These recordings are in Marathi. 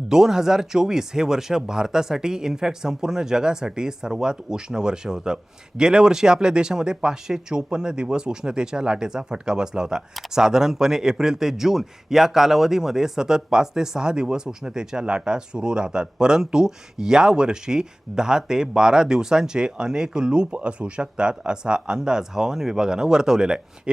दोन हजार चोवीस हे वर्ष भारतासाठी इनफॅक्ट संपूर्ण जगासाठी सर्वात उष्ण वर्ष होतं. गेल्या वर्षी आपल्या देशामध्ये पाचशे चोपन्न दिवस उष्णतेच्या लाटेचा फटका बसला होता. साधारणपणे एप्रिल ते जून या कालावधीमध्ये सतत पाच ते सहा दिवस उष्णतेच्या लाटा सुरू राहतात. परंतु यावर्षी दहा ते बारा दिवसांचे अनेक लूप असू शकतात असा अंदाज हवामान विभागानं वर्तवलेला आहे.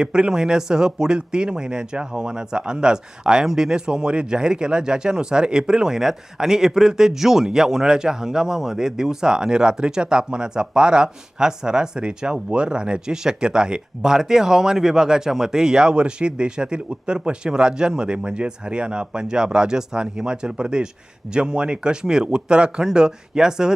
एप्रिल महिन्यासह पुढील तीन महिन्यांच्या हवामानाचा अंदाज आय एम डीने सोमवारी जाहीर केला ज्याच्यानुसार एप्रिल महिन्यात महिन्यात आणि एप्रिल ते जून या उन्हाळ्याच्या हंगामामध्ये दिवसा आणि रात्रीच्या तापमानाचा पारा हा सरासरीच्या वर राहण्याची शक्यता आहे. भारतीय हवामान विभागाच्या मते यावर्षी देशातील उत्तर पश्चिम राज्यांमध्ये म्हणजेच हरियाणा पंजाब राजस्थान हिमाचल प्रदेश जम्मू आणि काश्मीर उत्तराखंड यासह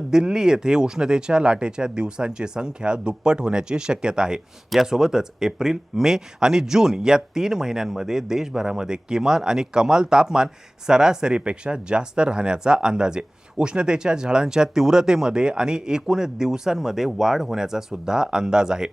दिल्ली येथे उष्णतेच्या लाटेच्या दिवसांची संख्या दुप्पट होण्याची शक्यता आहे. यासोबतच एप्रिल मे आणि जून या तीन महिन्यांमध्ये देशभरामध्ये किमान आणि कमाल तापमान सरासरीपेक्षा जास्त जास्त राहण्याचा अंदाज आहे. उष्णतेच्या झळांच्या तीव्रतेमध्ये आणि एकूण दिवसांमध्ये वाढ होण्याचा सुद्धा अंदाज आहे.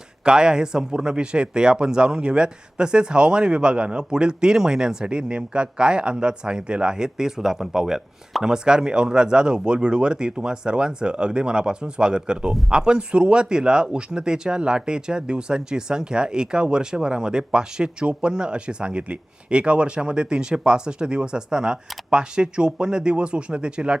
काय आहे संपूर्ण विषय ते आपण जाणून घेऊयात. तसेच हवामान विभागानं पुढील तीन महिन्यांसाठी नेमका काय अंदाज सांगितलेला आहे ते सुद्धा आपण पाहूयात. नमस्कार मी अनुराज जाधव. बोलबिडूवरती तुम्हा सर्वांचं अगदी मनापासून स्वागत करतो. आपण सुरुवातीला उष्णतेच्या लाटेच्या दिवसांची संख्या एका वर्षभरामध्ये पाचशे चोपन्न अशी सांगितली. एका वर्षामध्ये तीनशे पासष्ट दिवस असताना पाचशे चोपन्न दिवस उष्णतेची लाट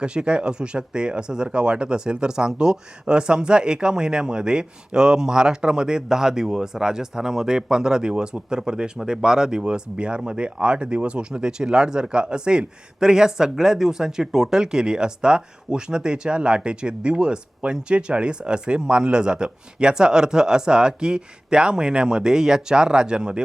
कशी काय असू शकते असं जर का वाटत असेल तर सांगतो. समजा एका महिन्यामध्ये महाराष्ट्रामध्ये दहा दिवस राजस्थानामध्ये पंधरा दिवस उत्तर प्रदेशमध्ये बारा दिवस बिहारमध्ये आठ दिवस उष्णतेची लाट जर का असेल तर ह्या सगळ्या दिवसांची टोटल केली असता उष्णतेच्या लाटेचे दिवस पंचेचाळीस असे मानलं जातं. याचा अर्थ असा की त्या महिन्यामध्ये या चार राज्यांमध्ये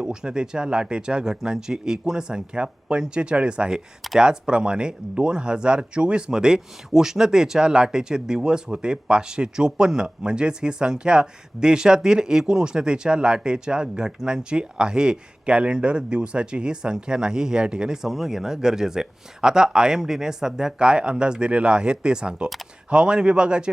उष्णतेच्या लाटेच्या घटनांची एकूण संख्या पंचेचाळीस आहे. त्याचप्रमाणे दोन हजार चोवीसमध्ये उष्णतेच्या लाटेचे दिवस होते पाचशे चोपन्न. म्हणजेच ही संख्या देशातील एकूण उष्णतेच्या लाटेच्या घटनांची आहे. कॅलेंडर दिवसाची ही संख्या नाही हे या ठिकाणी समजून घेणं गरजेचं आहे. आता आय एम डीने सध्या काय अंदाज दिलेला आहे ते सांगतो. हवामान विभागाचे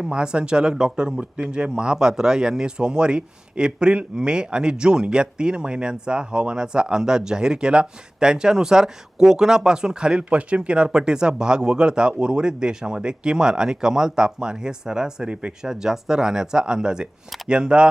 महासंचालक डॉक्टर मृत्युंजय महापात्रा यांनी सोमवारी एप्रिल मे आणि जून या तीन महिन्यांचा हवामानाचा अंदाज जाहीर केला. त्यांच्यानुसार कोकणापासून खालील पश्चिम किनारपट्टीचा भाग वगळता उर्वरित देशामध्ये किमान आणि कमाल तापमान हे सरासरीपेक्षा जास्त राहण्याचा अंदाज आहे. यंदा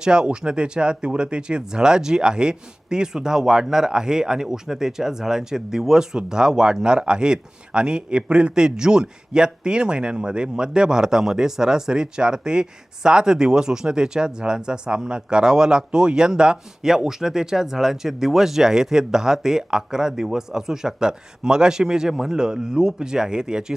उन्हाळ्याच्या उष्णतेच्या तीव्रतेची झळा जी आहे ती सुद्धा वाढणार आहे आणि उष्णतेच्या झळांचे दिवससुद्धा वाढणार आहेत. आणि एप्रिल ते जून या तीन महिन्यांमध्ये मध्य भारतामध्ये सरासरी चार ते सात दिवस उष्णतेच्या झळांचा सामना करावा लागतो. यंदा या उष्णतेच्या झळांचे दिवस जे आहेत हे दहा ते अकरा दिवस असू शकतात. मगाशी मी जे म्हणलं लूप जे आहेत याची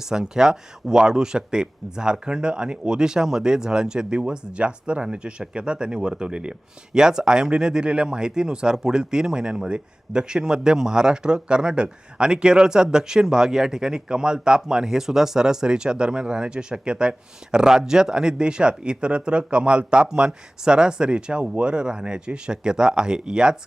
संख्या वाढू शकते. झारखंड आणि ओदिशामध्ये झळांचे दिवस जास्त राहण्याची शक्यता त्यांनी वर्तवलेली आहे. याच आय एम डीने दिलेल्या माहितीनुसार पुढील तीन महिन्यांमध्ये दक्षिण मध्य महाराष्ट्र कर्नाटक आणि केरळचा दक्षिण भाग या ठिकाणी कमाल तापमान हे सुद्धा सरासरीच्या दरम्यान राहण्याची शक्यता आहे. राज्यात आणि देशात इतरत्र कमाल तापमान सरासरीच्या वर राहण्याची शक्यता आहे. याच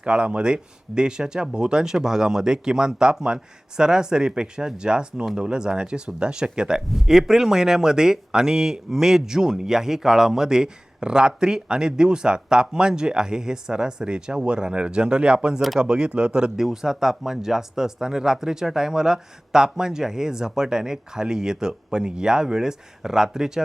काळामध्ये देशाच्या बहुतांश भागामध्ये किमान तापमान सरासरीपेक्षा जास्त नोंदवलं जाण्याची सुद्धा शक्यता आहे. एप्रिल महिन्यामध्ये आणि मे जून याही काळामध्ये रात्री आणि दिवसा तापमान जे आहे हे सरासरीच्या वर राहणार आहे. जनरली आपण जर का बघितलं तर दिवसा तापमान जास्त असतं आणि रात्रीच्या टायमाला तापमान जे आहे हे झपाट्याने खाली येतं. पण यावेळेस रात्रीच्या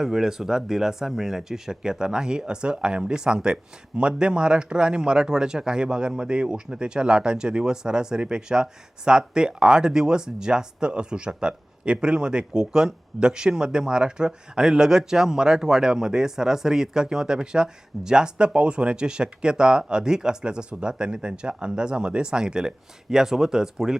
वेळेसुद्धा दिलासा मिळण्याची शक्यता नाही असं आय एम डी सांगतंय. मध्य महाराष्ट्र आणि मराठवाड्याच्या काही भागांमध्ये उष्णतेच्या लाटांचे दिवस सरासरीपेक्षा सात ते आठ दिवस जास्त असू शकतात. एप्रिलमध्ये कोकण दक्षिण मध्य महाराष्ट्र आणि लगतच्या मराठवाड्यामध्ये सरासरी इतका किंवा त्यापेक्षा जास्त पाऊस होण्याची शक्यता अधिक असल्याचं सुद्धा त्यांनी त्यांच्या अंदाजामध्ये सांगितलेलं आहे. यासोबतच पुढील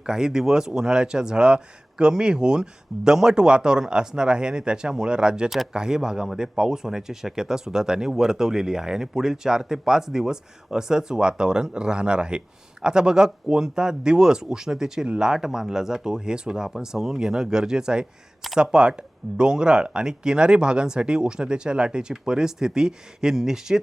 काही दिवस उन्हाळ्याच्या झळा कमी होऊन दमट वातावरण असणार आहे आणि त्याच्यामुळं राज्याच्या काही भागामध्ये पाऊस होण्याची शक्यता सुद्धा त्यांनी वर्तवलेली आहे आणि पुढील चार ते पाच दिवस असंच वातावरण राहणार आहे. आता बघा कोणता दिवस उष्णतेची लाट मानला जातो हे सुद्धा आपण समजून घेणं गरजेचं आहे. सपाट डोंगराळ आणि किनारी भागांसाठी उष्णतेच्या लाटेची परिस्थिती हे निश्चित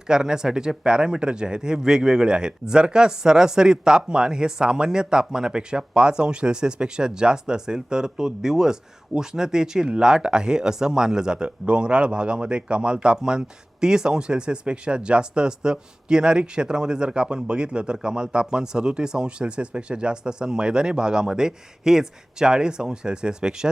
करण्यासाठीचे पॅरामीटर जे आहेत हे वेगवेगळे आहेत. जर का सरासरी तापमान हे सामान्य तापमानापेक्षा पाच अंश सेल्सिअसपेक्षा जास्त असेल तर तो दिवस उष्णतेची लाट आहे असं मानलं जातं. डोंगराळ भागामध्ये कमाल तापमान तीस अंश सेल्सिअसपेक्षा जास्त असतं. किनारी क्षेत्रामध्ये जर का आपण बघितलं तर कमाल तापमान सदोतीस अंश सेल्सिअसपेक्षा जास्त असतं आणि मैदानी भागामध्ये हेच चाळीस अंश सेल्सिअसपेक्षा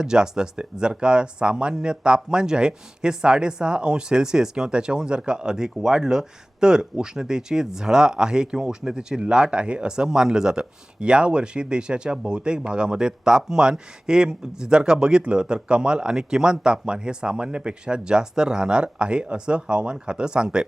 जास्त असते. जर का सामान्य तापमान जे आहे हे साडेसहा अंश सेल्सिअस किंवा त्याच्याहून जर का अधिक वाढलं तर उष्णतेची झळा आहे किंवा उष्णतेची लाट आहे असं मानलं जातं. यावर्षी देशाच्या बहुतेक भागामध्ये तापमान हे जर का बघितलं तर कमाल आणि किमान तापमान हे सामान्यपेक्षा जास्त राहणार आहे असं हवामान खातं सांगतंय.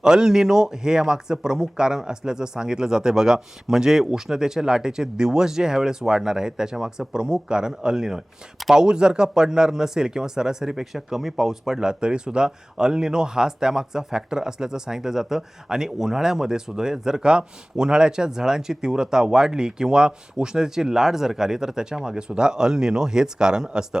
अल निनो हे यामागचं प्रमुख कारण असल्याचं सांगितलं जाते बघा. म्हणजे उष्णतेच्या लाटेचे दिवस जे ह्यावेळेस वाढणार आहेत त्याच्यामागचं प्रमुख कारण अल निनो आहे. पाऊस जर का पडणार नसेल किंवा सरासरीपेक्षा कमी पाऊस पडला तरीसुद्धा अल निनो हाच त्यामागचा फॅक्टर असल्याचं सांगितलं जातं. आणि उन्हाळ्यामध्ये सुद्धा जर का उन्हाळ्याच्या झळांची तीव्रता वाढली किंवा उष्णतेची लाट जर का आली तर त्याच्यामागे सुद्धा अल निनो हेच कारण असतं.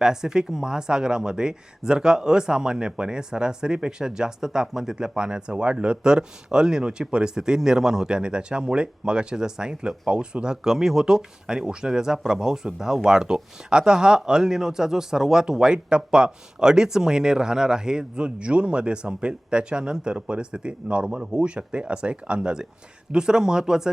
पॅसिफिक महासागरामध्ये जर का असामान्यपणे सरासरीपेक्षा जास्त तापमान तिथल्या पाण्याचं वाढलं तर अल निनोची परिस्थिती निर्माण होते आणि त्याच्यामुळे मगाशी जर सांगितलं पाऊससुद्धा कमी होतो आणि उष्णतेचा प्रभावसुद्धा वाढतो. आता हा अल निनोचा जो सर्वात वाईट टप्पा अडीच महिने राहणार आहे जो जूनमध्ये संपेल त्याच्यानंतर परिस्थिती नॉर्मल होऊ शकते असा एक अंदाज आहे. दुसरं महत्त्वाचं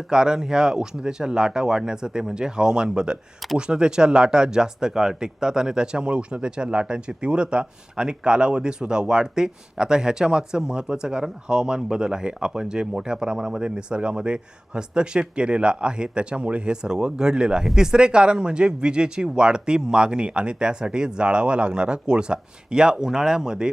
कारण ह्या उष्णतेच्या लाटा वाढण्याचं ते म्हणजे हवामान बदल. उष्णतेच्या लाटा जास्त काळ टिकतात आणि त्याच्यामुळे उष्णतेच्या लाटांची तीव्रता आणि कालावधीसुद्धा वाढते. आता ह्याच्या मागचं महत्त्वाचं कारण हवामान बदल आहे. आपण जे मोठ्या प्रमाणामध्ये निसर्गामध्ये हस्तक्षेप केलेला आहे त्याच्यामुळे हे सर्व घडलेलं आहे. तिसरे कारण म्हणजे विजेची वाढती मागणी आणि त्यासाठी जाळावा लागणारा कोळसा. या उन्हाळ्यामध्ये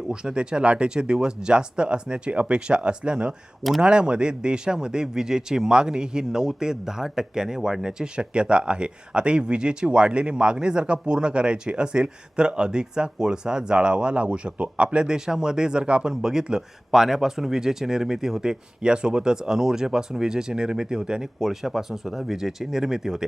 उष्णतेच्या लाटेचे दिवस जास्त असण्याची अपेक्षा असल्यानं उन्हाळ्यामध्ये देशामध्ये विजेची मागणी ही नऊ ते दहा टक्क्याने वाढण्याची शक्यता आहे. आता ही विजेची वाढलेली मागणी जर का पूर्ण करायची असेल तर अधिकचा कोळसा जाळावा लागू शकतो. आपल्या देशामध्ये जर का आपण बघितलं पाण्यापासून विजेची निर्मिती निर्मिती होते. यासोबतच अणुऊर्जेपासून विजेची निर्मिती होते आणि कोळशापासून सुद्धा विजेची निर्मिती होते.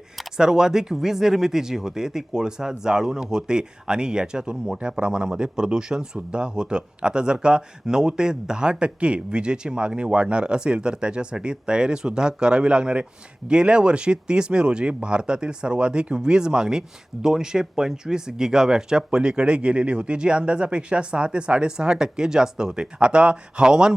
सर्वाधिक वीज निर्मिती जी होते ती कोळसा जाळून होते आणि याच्यातून मोठ्या प्रमाणामध्ये प्रदूषण सुद्धा होतं. आता जर का नऊ ते दहा टक्के विजेची मागणी वाढणार असेल तर त्याच्यासाठी तयारी सुद्धा करावी लागणार आहे. गेल्या वर्षी तीस मे रोजी भारतातील सर्वाधिक वीज मागणी दोनशे पंचवीस गिगावॅटच्या पलीकडे गेलेली होती जी अंदाजापेक्षा सहा ते साडेसहा टक्के जास्त होते. आता हवामान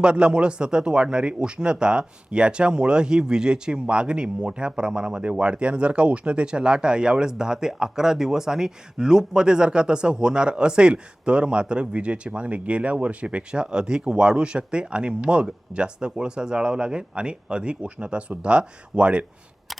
बदलामुळे सतत वाढणारी उष्णता याच्यामुळं ही विजेची मागणी मोठ्या प्रमाणामध्ये वाढते. आणि जर का उष्णतेच्या लाटा यावेळेस दहा ते अकरा दिवस आणि लूपमध्ये जर का तसं होणार असेल तर मात्र विजेची मागणी गेल्या वर्षीपेक्षा अधिक वाढू शकते आणि मग जास्त कोळसा जाळावा लागेल आणि अधिक उष्णतासुद्धा वाढेल.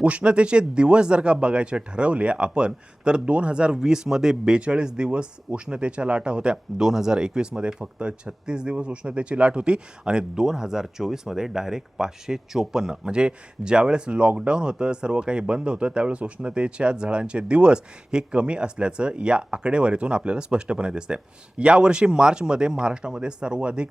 उष्णतेचे दिवस जर का बघायचे ठरवले आपण तर दोन हजार वीसमध्ये बेचाळीस दिवस उष्णतेच्या लाटा होत्या. दोन हजार एकवीसमध्ये फक्त छत्तीस दिवस उष्णतेची लाट होती आणि दोन हजार चोवीसमध्ये डायरेक्ट पाचशे चोपन्न. म्हणजे ज्यावेळेस लॉकडाऊन होतं सर्व काही बंद होतं त्यावेळेस उष्णतेच्या झळांचे दिवस हे कमी असल्याचं या आकडेवारीतून आपल्याला स्पष्टपणे दिसते यावर्षी मार्चमध्ये महाराष्ट्रामध्ये सर्वाधिक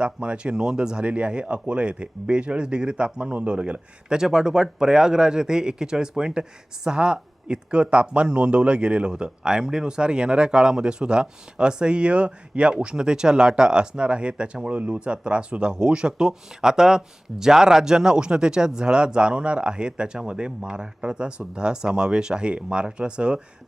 तापमानाची नोंद झालेली आहे अकोला येथे. बेचाळीस डिग्री तापमान नोंदवलं गेलं. त्याच्या पाठोपाठ प्रयागराज येथे एक्केचाळीस पॉईंट सहा इतकं तापमान नोंदवलं गेलेलं होतं. आय एम डीनुसार येणाऱ्या काळामध्ये सुद्धा असह्य या उष्णतेच्या लाटा असणार आहेत. त्याच्यामुळं लूचा त्राससुद्धा होऊ शकतो. आता ज्या राज्यांना उष्णतेच्या झळा जाणवणार आहेत त्याच्यामध्ये महाराष्ट्राचा सुद्धा समावेश आहे. महाराष्ट्रासह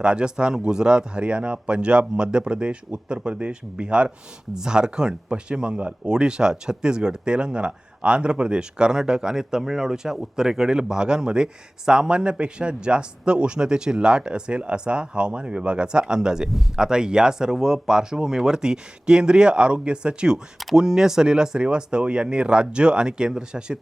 राजस्थान गुजरात हरियाणा पंजाब मध्य प्रदेश उत्तर प्रदेश बिहार झारखंड पश्चिम बंगाल ओडिशा छत्तीसगड तेलंगणा आंध्र प्रदेश कर्नाटक आणि तमिळनाडूच्या उत्तरेकडील भागांमध्ये सामान्यपेक्षा जास्त उष्णतेची लाट असेल असा हवामान विभागाचा अंदाज आहे. आता या सर्व पार्श्वभूमीवरती केंद्रीय आरोग्य सचिव पुण्य सलीला श्रीवास्तव यांनी राज्य आणि केंद्रशासित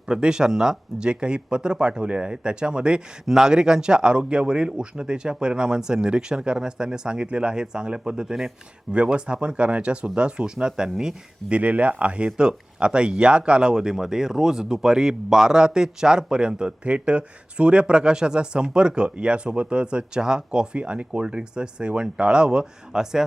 प्रदेशांना जे काही पत्र पाठवले आहे त्याच्यामध्ये नागरिकांच्या आरोग्यावरील उष्णतेच्या परिणामांचं निरीक्षण करण्यास त्यांनी सांगितलेलं आहे. चांगल्या पद्धतीने व्यवस्थापन करण्याच्या सुद्धा सूचना त्यांनी दिलेल्या आहेत. आता या कालावधीमध्ये रोज दुपारी बारा ते चारपर्यंत थेट सूर्यप्रकाशाचा संपर्क यासोबतच चहा कॉफी आणि कोल्ड्रिंक्सचं सेवन टाळावं अशा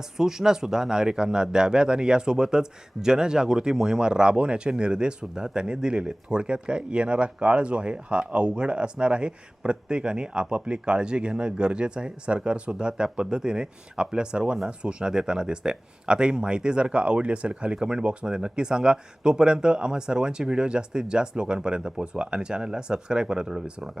सूचनासुद्धा नागरिकांना द्याव्यात आणि यासोबतच जनजागृती मोहिमा राबवण्याचे निर्देशसुद्धा त्यांनी दिलेले. आहेत थोडक्यात काय? येणारा काळ जो आहे हा अवघड असणार आहे. प्रत्येकाने आपापली काळजी घेणं गरजेचं आहे. सरकारसुद्धा त्या पद्धतीने आपल्या सर्वांना सूचना देताना दिसते आता ही माहिती जर का आवडली असेल खाली कमेंट बॉक्समध्ये नक्की सांगा. तो तोपर्यंत आम्हा सर्वांची व्हिडिओ जास्तीत जास्त लोकांपर्यंत पोहोचवा आणि चॅनलला सबस्क्राईब करायला थोडं विसरू नका.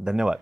धन्यवाद.